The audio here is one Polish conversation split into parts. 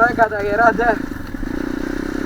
Czwórka daje radę.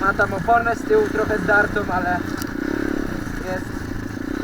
Ma tam oponę z tyłu trochę zdartą, ale jest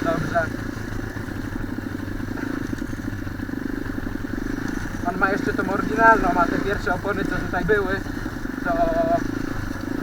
dobrze. On ma jeszcze tą oryginalną, a te pierwsze opony co tutaj były, to,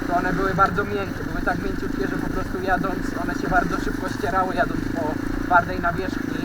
to one były bardzo miękkie, były tak mięciutkie, że po prostu jadąc, one się bardzo szybko ścierały jadąc po twardej nawierzchni.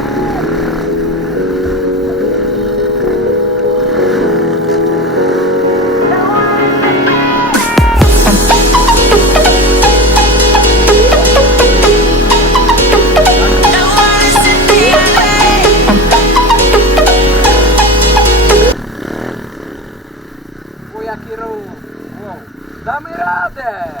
Damy radę!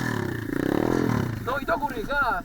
No i do góry, gaz!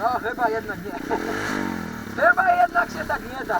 O, chyba jednak nie. Chyba jednak się tak nie da.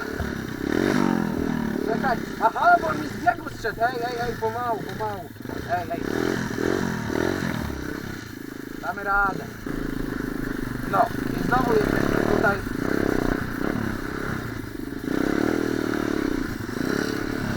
Czekaj. Aha, bo mi z biegu zszedł. Ej, ej, ej, pomału, pomału. Ej, ej. Damy radę. No, i znowu jesteśmy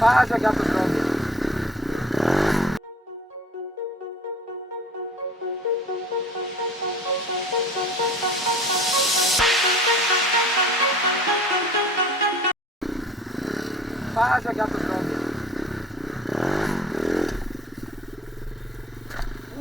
tutaj. Patrz jak ja to zrobię. Patrz jak ja to zrobię.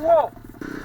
Ło!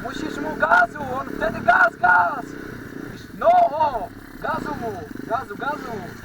Musisz mu gazu, on wtedy gaz, gaz! Musisz- No, o! Gazu mu, gazu, gazu!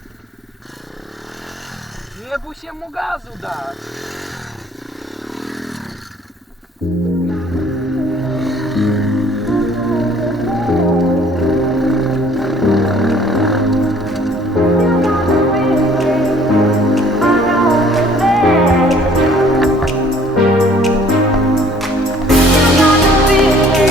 Nie bój się mu gazu dać!